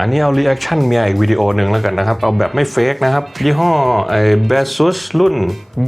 อันนี้เอา reaction เมียอีกวิดีโอหนึ่งแล้วกันนะครับ เอาแบบไม่เฟกนะครับ ยี่ห้อไอ้ Basus รุ่น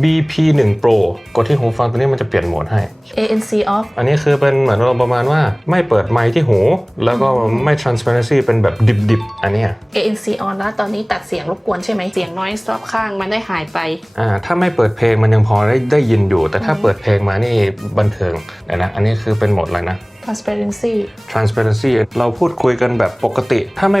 BP1 Pro กดที่หูฟังตัวนี้มันจะเปลี่ยนโหมดให้ ANC off อันนี้คือเป็นเหมือนเราประมาณว่าไม่เปิดไมค์ที่หู แล้วก็ไม่ transparency เป็นแบบดิบๆ อันเนี้ย ANC on แล้วตอนนี้ตัดเสียงรบกวนใช่ไหมเสียงน้อยรอบข้างมันได้หายไปอ่าถ้าไม่เปิดเพลงมันยังพอได้ได้ยินอยู่ แต่ถ้าเปิดเพลงมานี่บันเทิงเดี๋ยวนะอันนี้คือเป็นโหมดอะไรนะ transparency transparency เราพูดคุยกันแบบปกติ ถ้าไม่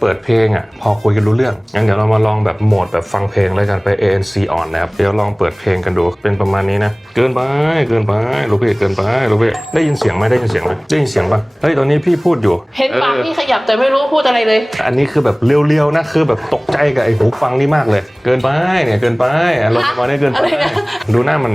เปิดเพลงอะพอคุยกันรู้เรื่องงั้นเดี๋ยวเรามาลองแบบโหมดแบบฟังเพลงแล้วกันไป ANC on นะครับเดี๋ยวลองเปิดเพลงกันดูเป็นประมาณนี้นะ เกินไปเกินไปลูกพี่เกินไปลูกพี่ได้ยินเสียงไหมได้ยินเสียงไหมได้ยินเสียงปะเฮ้ยตอนนี้พี่พูดอยู่ เห็นปากออพี่ขยับแต่ไม่รู้พูดอะไรเลย อันนี้คือแบบเรียวๆนะคือแบบตกใจกับไอ้หูฟังนี่มากเลย เกินไปเนี่ยเกินไปอารมณ์ประมาณนี้เกินไปอะไรนะดูหน้ามัน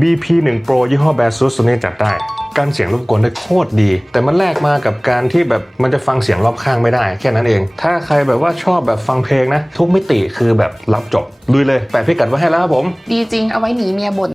BP 1 Pro ยี่ห้อ Basus ตัวนี้จัดได้ การเสียงรบกวนได้โคตรดี แต่มันแลกมากับการที่แบบมันจะฟังเสียงรอบข้างไม่ได้ แค่นั้นเอง ถ้าใครแบบว่าชอบแบบฟังเพลงนะ ทุกมิติคือแบบรับจบลุยเลยแปะพิกัดไว้ให้แล้วครับผม ดีจริงเอาไว้หนีเมียบ่น